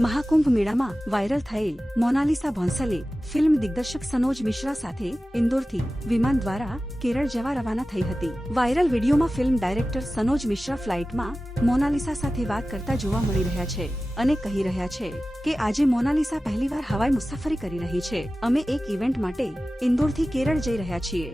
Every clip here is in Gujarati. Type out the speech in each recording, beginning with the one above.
મહાકુંભ મેળામાં વાયરલ થયેલ મોનાલિસા ભોંસલે ફિલ્મ દિગ્દર્શક સનોજ મિશ્રા સાથે ઇન્દોરથી વિમાન દ્વારા કેરળ જવા રવાના થઈ હતી. વાયરલ વિડીયોમાં ફિલ્મ ડાયરેક્ટર સનોજ મિશ્રા ફ્લાઇટમાં મોનાલિસા સાથે વાત કરતા જોવા મળી રહ્યા છે અને કહી રહ્યા છે કે આજે મોનાલિસા પહેલીવાર હવાઈ મુસાફરી કરી રહી છે. અમે એક ઇવેન્ટ માટે ઇન્દોરથી કેરળ જઈ રહ્યા છીએ.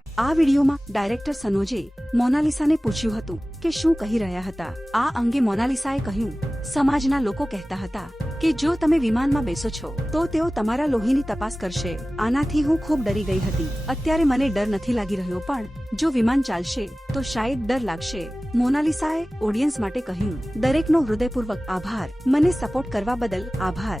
આ વિડીયોમાં ડાયરેક્ટર સનોજે મોનાલિસાને પૂછ્યું હતું કે શું કહી રહ્યા હતા. આ અંગે મોનાલિસાએ કહ્યું, સમાજના લોકો કહેતા હતા કે જો તમે વિમાનમાં બેસો છો, તો તેઓ તમારા લોહીની તપાસ કરશે. આનાથી હું ખૂબ ડરી ગઈ હતી. અત્યારે મને ડર નથી લાગી રહ્યો, પણ જો વિમાન ચાલશે, તો શાયદ ડર લાગશે. મોનાલિસાએ ઓડિયન્સ માટે કહ્યું, દરેકનો હૃદયપૂર્વક આભાર. મને સપોર્ટ કરવા બદલ આભાર.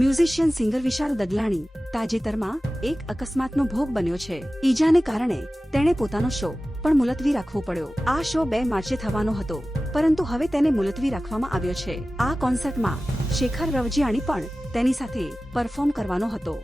મ્યુઝિશિયન સિંગર વિશાલ દદલાણી તાજેતરમાં એક અકસ્માતનો ભોગ બન્યો છે. ઈજાને કારણે તેણે પોતાનો શો પણ મુલતવી રાખવો પડ્યો. આ શો બે માર્ચે થવાનો હતો, પરંતુ હવે તેને મુલતવી રાખવામાં આવ્યો છે. આ કોન્સર્ટમાં શેખર રવજીયાણી પણ તેની સાથે પરફોર્મ કરવાનો હતો.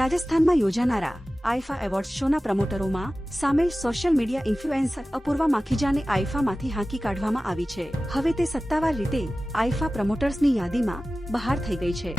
રાજસ્થાનમાં યોજાનારા આઈફા એવોર્ડ શોના પ્રમોટરોમાં સામેલ સોશિયલ મીડિયા ઇન્ફ્લુએન્સર અપૂર્વા માખીજાને આઈફામાંથી હાંકી કાઢવામાં આવી છે. હવે તે સત્તાવાર રીતે આઈફા પ્રમોટર્સની યાદીમાં બહાર થઈ ગઈ છે.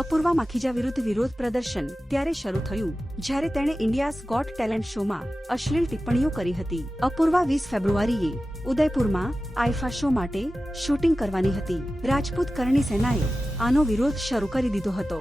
અપૂર્વા માખીજા વિરુદ્ધ વિરોધ પ્રદર્શન ત્યારે શરૂ થયું, જ્યારે તેણે ઇન્ડિયાઝ ગોટ ટેલેન્ટ શોમાં અશ્લીલ ટિપ્પણીઓ કરી હતી. અપૂર્વા વીસ ફેબ્રુઆરીએ ઉદયપુરમાં આઈફા શો માટે શૂટિંગ કરવાની હતી. રાજપૂત કરણી સેનાએ આનો વિરોધ શરૂ કરી દીધો હતો.